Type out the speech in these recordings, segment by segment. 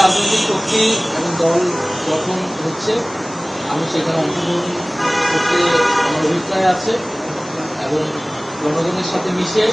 রাজনৈতিক শক্তি এবং দল গঠন হচ্ছে। আমি সেখানে অংশগ্রহণ করতে আমার অভিপ্রায় আছে এবং জনগণের সাথে মিশে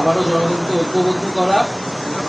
আবারও জনগণকে ঐক্যবদ্ধ করা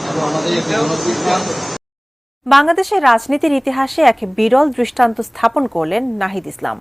এবং আমাদের বাংলাদেশের রাজনীতির ইতিহাসে এক বিরল দৃষ্টান্ত স্থাপন করলেন নাহিদ ইসলাম।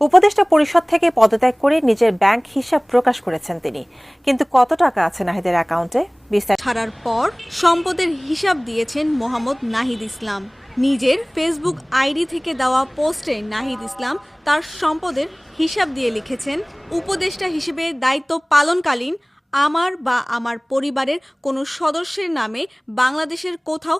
উপদেষ্টা পরিষদ থেকে পদত্যাগ করে নিজের ব্যাংক হিসাব প্রকাশ করেছেন তিনি। কিন্তু কত টাকা আছে নাহিদের অ্যাকাউন্টে? বিস্তারিত ছাড়ার পর সম্পদের হিসাব দিয়েছেন মোহাম্মদ নাহিদ ইসলাম। নিজের ফেসবুক আইডি থেকে দেওয়া পোস্টে নাহিদ ইসলাম তার সম্পদের হিসাব দিয়ে লিখেছেন, উপদেষ্টা হিসেবে দায়িত্ব পালনকালীন আমার বা আমার পরিবারের কোনো সদস্যের নামে বাংলাদেশের কোথাও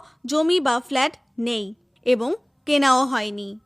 জমি বা ফ্ল্যাট নেই এবং কেনাও হয়নি।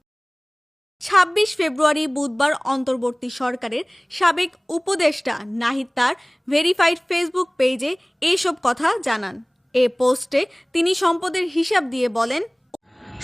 ছাব্বিশ ফেব্রুয়ারি বুধবার অন্তর্বর্তী সরকারের সাবেক উপদেষ্টা নাহিদ তার ভেরিফাইড ফেসবুক পেজে এসব কথা জানান। এ পোস্টে তিনি সম্পদের হিসাব দিয়ে বলেন,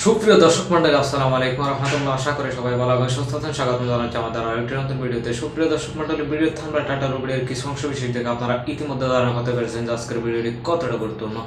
সুপ্রিয় দর্শক মন্ডলী আসসালামু আলাইকুম রহমতুল্লাহ। আশা করে সবাই ভালো হবে সুস্থ আছেন। স্বাগত জানাচ্ছি আমাদের আরেকটি নতুন ভিডিওতে। সুপ্রিয় দর্শক মন্ডলী ভিডিও আমরা টাটা রুবিডের কিছু অংশ বিশেষ থেকে আপনারা ইতিমধ্যে ধারণা করতে পেরেছেন যে আজকের ভিডিওটি কতটা গুরুত্বপূর্ণ।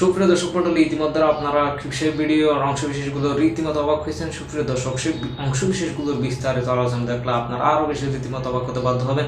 সুপ্রিয় দর্শক মন্ডলী, ইতিমধ্যে আপনারা সেই ভিডিওর অংশ বিশেষগুলো রীতিমতো অবাক হয়েছেন। সুপ্রিয় দর্শক, সেই অংশ বিশেষগুলোর বিস্তারিত আলোচনা দেখলে আপনারা আরও বেশি রীতিমতো অবাক হতে বাধ্য হবেন।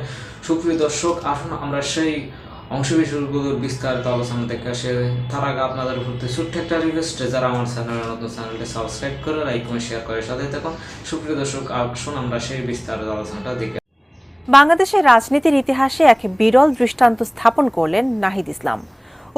সুপ্রিয় দর্শক, আসুন আমরা সেই অংশ বিশেষগুলোর বিস্তারিত আলোচনা দেখে আসে। তার আগে আপনাদের প্রতি ছোট্ট একটা রিকোয়েস্ট যারা আমার চ্যানেল নতুন চ্যানেলটি সাবস্ক্রাইব করে লাইক কমেন্ট শেয়ার করে সাথে থাকুন। সুপ্রিয় দর্শক, আসুন আমরা সেই বিস্তারিত আলোচনাটা দেখে বাংলাদেশের রাজনীতির ইতিহাসে এক বিরল দৃষ্টান্ত স্থাপন করলেন নাহিদ ইসলাম।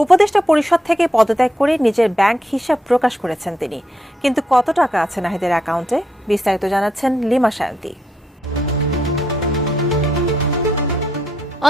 উপদেষ্টা পরিষদ থেকে পদত্যাগ করে নিজের ব্যাংক হিসাব প্রকাশ করেছেন তিনি। কিন্তু কত টাকা আছে নাহিদের অ্যাকাউন্টে? বিস্তারিত জানাচ্ছেন লিমা শায়ন্তী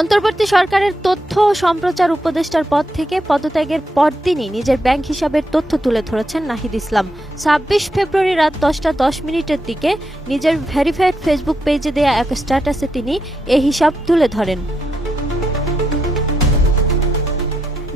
অন্তর্বর্তী সরকারের তথ্য ও সম্প্রচার উপদেষ্টার পদ থেকে পদত্যাগের পরদিনই নিজের ব্যাংক হিসাবের তথ্য তুলে ধরেছেন নাহিদ ইসলাম। ছাব্বিশ ফেব্রুয়ারি রাত দশটা দশ মিনিটের দিকে নিজের ভেরিফাইড ফেসবুক পেজে দেয়া এক স্ট্যাটাসে তিনি এ হিসাব তুলে ধরেন।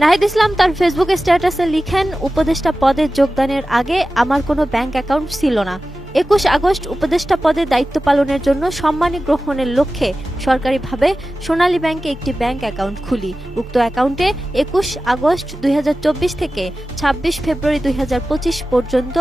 নাহিদ ইসলাম তার ফেসবুক স্ট্যাটাসে লিখেন, উপদেষ্টা পদে যোগদানের আগে আমার কোনো ব্যাংক অ্যাকাউন্ট ছিল না। একুশ আগস্ট উপদেষ্টা পদে দায়িত্ব পালনের জন্য সম্মানী গ্রহণের লক্ষ্যে সরকারিভাবে সোনালী ব্যাংকে একটি ব্যাংক অ্যাকাউন্ট খুলি। উক্ত অ্যাকাউন্টে একুশ আগস্ট দুই হাজার চব্বিশ থেকে ছাব্বিশ ফেব্রুয়ারি দু হাজার পঁচিশ পর্যন্ত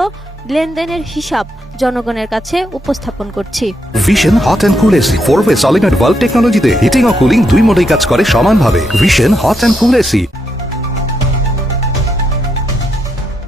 লেনদেনের হিসাব জনগণের কাছে উপস্থাপন করছি। Vision hot and cool AC four way solenoid valve টেকনোলজিতে হিটিং ও কুলিং দুই মোডেই কাজ করে সমানভাবে। Vision hot and cool AC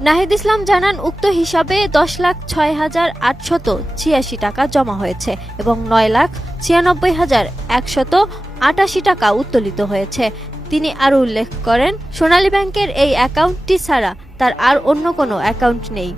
Nahid Islam জানান, উক্ত হিসাবে দশ লাখ ছয় হাজার আটশত ছিয়াশি টাকা জমা হয়েছে এবং নয় লাখ ছিয়ানব্বই হাজার একশত আটাশি টাকা উত্তোলিত হয়েছে। তিনি আরও উল্লেখ করেন, সোনালী ব্যাংকের এই অ্যাকাউন্টটি ছাড়া তার আর অন্য কোনো অ্যাকাউন্ট নেই।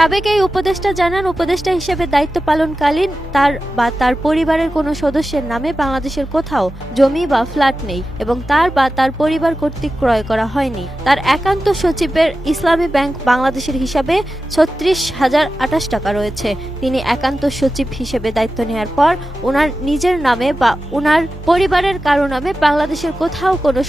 সাবেক এই উপদেষ্টা জানান, উপদেষ্টা হিসেবে দায়িত্ব পালনকালীন তার বা তার পরিবারের কোনো সদস্যের নামে বাংলাদেশের কোথাও জমি বা ফ্ল্যাট নেই এবং তার বা তার পরিবার কর্তৃক ক্রয় করা হয়নি। তার একান্ত সচিবের ইসলামী ব্যাংক বাংলাদেশের হিসাবে ছত্রিশ হাজার আঠাশ টাকা রয়েছে। তিনি একান্ত সচিব হিসেবে দায়িত্ব নেওয়ার পর ওনার নিজের নামে বা ওনার পরিবারের কারও নামে বাংলাদেশের কোথাও কোনো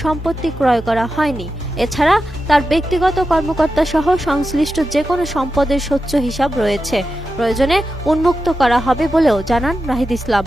সম্পত্তি ক্রয় করা হয়নি। এছাড়া তার ব্যক্তিগত কর্মকর্তা সহ সংশ্লিষ্ট যে কোনো সম্পদের স্বচ্ছ হিসাব রয়েছে। প্রয়োজনে উন্মুক্ত করা হবে বলেও জানান রাহিদ ইসলাম।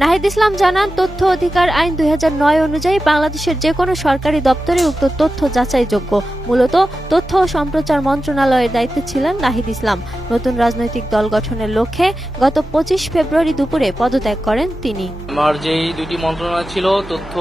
নাহিদ ইসলাম জানান, তথ্য অধিকার আইন দু হাজার নয় অনুযায়ী বাংলাদেশের যে কোনো সরকারি দপ্তরে উক্ত তথ্য যাচাইযোগ্য। মূলত তথ্য ও সম্প্রচার মন্ত্রণালয়ের দায়িত্বে ছিলেন নাহিদ ইসলাম। নতুন রাজনৈতিক দল গঠনের লক্ষ্যে গত পঁচিশ ফেব্রুয়ারি দুপুরে পদত্যাগ করেন তিনি। আমার যেই দুটি মন্ত্রণালয় ছিল, তথ্য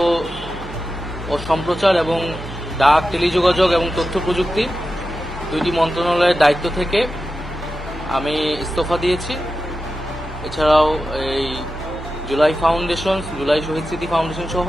ও সম্প্রচার এবং ডাক, টেলিযোগাযোগ এবং তথ্য প্রযুক্তি, দুইটি মন্ত্রণালয়ের দায়িত্ব থেকে আমি ইস্তফা দিয়েছি। এছাড়াও এই জুলাই ফাউন্ডেশন জুলাই শহীদ স্মৃতি ফাউন্ডেশন সহ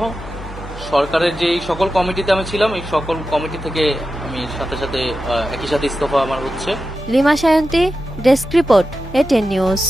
সরকারের যেই সকল কমিটিতে আমি ছিলাম এই সকল কমিটি থেকে আমি সাথে সাথে একই সাথে ইস্তফা আমার হচ্ছে। Lima Sayanti desk report ATN news.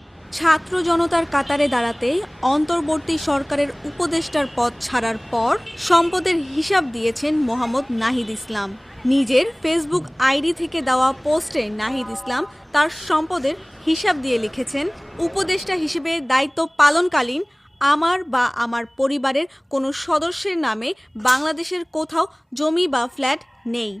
ছাত্র জনতার কাতারে দাঁড়াতে অন্তর্বর্তী সরকারের উপদেষ্টার পদ ছাড়ার পর সম্পদের হিসাব দিয়েছেন মোহাম্মদ নাহিদ ইসলাম। নিজের ফেসবুক আইডি থেকে দেওয়া পোস্টে নাহিদ ইসলাম তার সম্পদের হিসাব দিয়ে লিখেছেন, উপদেষ্টা হিসেবে দায়িত্ব পালনকালীন আমার বা আমার পরিবারের কোনো সদস্যের নামে বাংলাদেশের কোথাও জমি বা ফ্ল্যাট নেই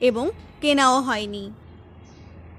এবং কেনাও হয়নি।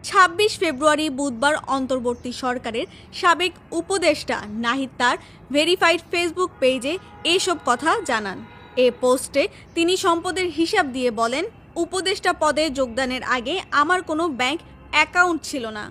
ছাব্বিশ ফেব্রুয়ারি বুধবার অন্তর্বর্তী সরকারের সাবেক উপদেষ্টা নাহিদ তার ভেরিফাইড ফেসবুক পেজে এসব কথা জানান। এ পোস্টে তিনি সম্পদের হিসাব দিয়ে বলেন উপদেষ্টা পদে যোগদানের আগে আমার কোনো ব্যাংক অ্যাকাউন্ট ছিল না।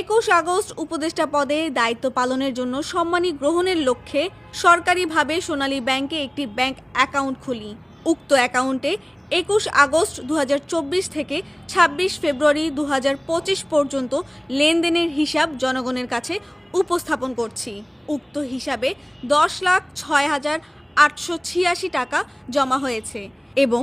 একুশ আগস্ট উপদেষ্টা পদে দায়িত্ব পালনের জন্য সম্মানী গ্রহণের লক্ষ্যে সরকারিভাবে সোনালী ব্যাংকে একটি ব্যাংক অ্যাকাউন্ট খুলি। উক্ত অ্যাকাউন্টে একুশ আগস্ট দু হাজার চব্বিশ থেকে ছাব্বিশ ফেব্রুয়ারি দু হাজার পঁচিশ পর্যন্ত লেনদেনের হিসাব জনগণের কাছে উপস্থাপন করছি। উক্ত হিসাবে দশ লাখ ছয় হাজার আটশো ছিয়াশি টাকা জমা হয়েছে। এবং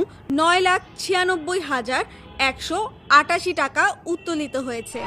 নয় লাখ ছিয়ানব্বই হাজার একশো আটাশি টাকা উত্তোলিত হয়েছে।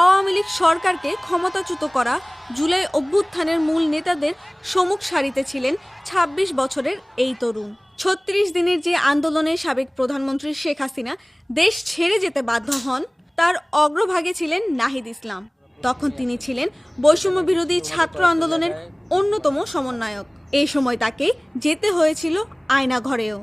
আওয়ামী লীগ সরকারকে ক্ষমতাচ্যুত করা জুলাই অভ্যুত্থানের মূল নেতাদের সম্মুখ সারিতে ছিলেন ২৬ বছরের এই তরুণ। ছত্রিশ দিনের যে আন্দোলনে সাবেক প্রধানমন্ত্রী শেখ হাসিনা দেশ ছেড়ে যেতে বাধ্য হন, তার অগ্রভাগে ছিলেন নাহিদ ইসলাম। তখন তিনি ছিলেন বৈষম্য বিরোধী ছাত্র আন্দোলনের অন্যতম সমন্বয়ক। এই সময় তাকে যেতে হয়েছিল আয়না ঘরেও।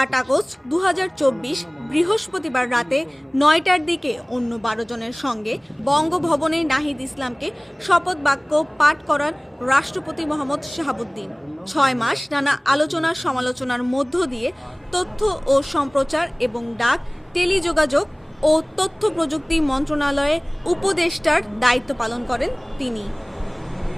আট আগস্ট দু হাজার চব্বিশ বৃহস্পতিবার রাতে নয়টার দিকে অন্য বারো জনের সঙ্গে বঙ্গভবনে নাহিদ ইসলামকে শপথ বাক্য পাঠ করার রাষ্ট্রপতি মোহাম্মদ শাহাবুদ্দিন। ছয় মাস নানা আলোচনা সমালোচনার মধ্য দিয়ে তথ্য ও সম্প্রচার এবং ডাক, টেলিযোগাযোগ ও তথ্য প্রযুক্তি মন্ত্রণালয়ে উপদেষ্টার দায়িত্ব পালন করেন তিনি।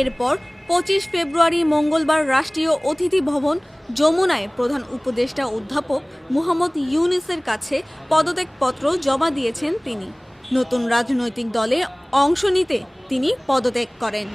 এরপর পঁচিশ ফেব্রুয়ারি মঙ্গলবার রাষ্ট্রীয় অতিথি ভবন যমুনায় প্রধান উপদেষ্টা অধ্যাপক মুহাম্মদ ইউনিসের কাছে পদত্যাগপত্র জমা দিয়েছেন তিনি। নতুন রাজনৈতিক দলে অংশ নিতে তিনি পদত্যাগ করেন।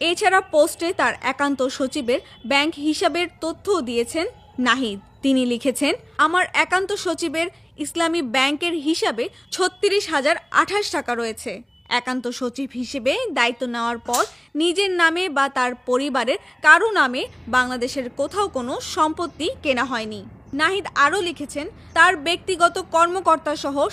এছাড়া পোস্টে তার একান্ত সচিবের ব্যাংক হিসাবের তথ্যও দিয়েছেন নাহিদ। তিনি লিখেছেন, আমার একান্ত সচিবের ইসলামী ব্যাংকের হিসাবে ছত্রিশ হাজার আঠাশ টাকা রয়েছে। একান্ত সচিব হিসেবে দায়িত্ব নেওয়ার পর নিজের নামে বা তার পরিবারের কারও নামে বাংলাদেশের কোথাও কোনো সম্পত্তি কেনা হয়নি। নাহিদ আরও লিখেছেন, তার ব্যক্তিগত কর্মকর্তা সহ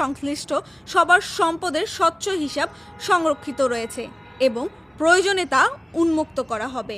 সংশ্লিষ্ট সবার সম্পদের স্বচ্ছ হিসাব সংরক্ষিত রয়েছে এবং প্রয়োজনে তা উন্মুক্ত করা হবে।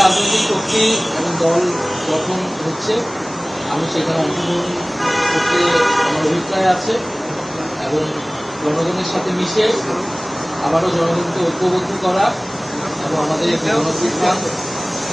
রাজনৈতিক দল গঠন হচ্ছে, আমি সেখানে অংশগ্রহণ করতে আমার অভিপ্রায় আছে এবং জনগণের সাথে মিশে আবারও জনগণকে ঐক্যবদ্ধ করা এবং আমাদের একটি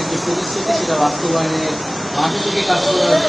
একটি প্রতিশ্রুতি সেটা বাস্তবায়নে মাঠে থেকে কাজ করার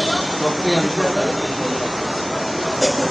লক্ষ্যে আমি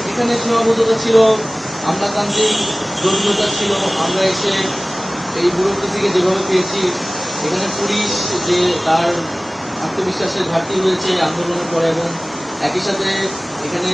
এখানে সীমাবদ্ধতা ছিল আমলাতান্ত্রিক জটিলতা ছিল আমরা এসে এই ব্যুরোক্রেসিকে যেভাবে পেয়েছি, এখানে পুলিশ যে তার আত্মবিশ্বাসের ঘাটতি হয়েছে আন্দোলনের পরে এবং একই সাথে এখানে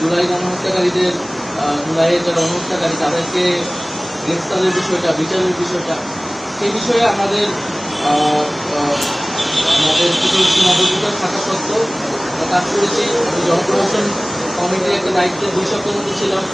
জুলাই গণহত্যাকারীদের জুলাইয়ের যারা গণহত্যাকারী তাদেরকে গ্রেফতারের বিষয়টা, বিচারের বিষয়টা, সেই বিষয়ে আমাদের আমাদের কিছু সীমাবদ্ধতা থাকা সত্ত্বেও কাজ করেছি। আমি জনপ্রশাসন কমিটির একটা দায়িত্বে, দুই সপ্তাহ মতো ছিলাম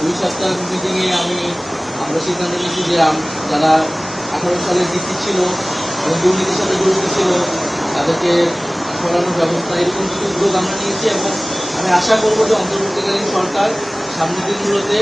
দুই সপ্তাহ মিটিংয়ে আমি, আমরা সিদ্ধান্ত নিয়েছি যে যারা আঠারো সালের ভিত্তি ছিল এবং দুর্নীতির সাথে জড়িত ছিল, তাদেরকে সরানোর ব্যবস্থা এরকম কিছু উদ্যোগ আমরা নিয়েছি এবং আমি আশা করব যে অন্তর্বর্তীকালীন সরকার সামনের দিনগুলোতে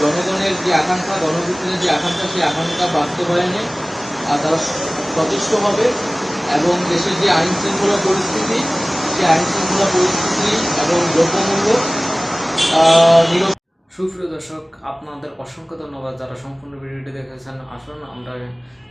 জনগণের যে আকাঙ্ক্ষা গণবিজ্ঞানের যে আকাঙ্ক্ষা, সেই আকাঙ্ক্ষা বাস্তবায়নে তারা সচেষ্ট হবে এবং দেশের যে আইন শৃঙ্খলা পরিস্থিতি, সেই আইন শৃঙ্খলা পরিস্থিতি এবং দ্রব্যমূল্য সুপ্রিয় দর্শক, আপনাদের অসংখ্য ধন্যবাদ যারা সম্পূর্ণ ভিডিওটি দেখেছেন। আসুন, আমরা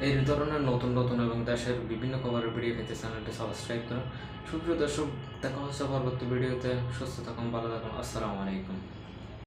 এই ধরনের নতুন নতুন এবং দেশের বিভিন্ন খবরের ভিডিও পেতে চ্যানেলটি সাবস্ক্রাইব করুন। সুপ্রিয় দর্শক, দেখা হচ্ছে পরবর্তী ভিডিওতে। সুস্থ থাকুন, ভালো থাকুন। আসসালামু আলাইকুম।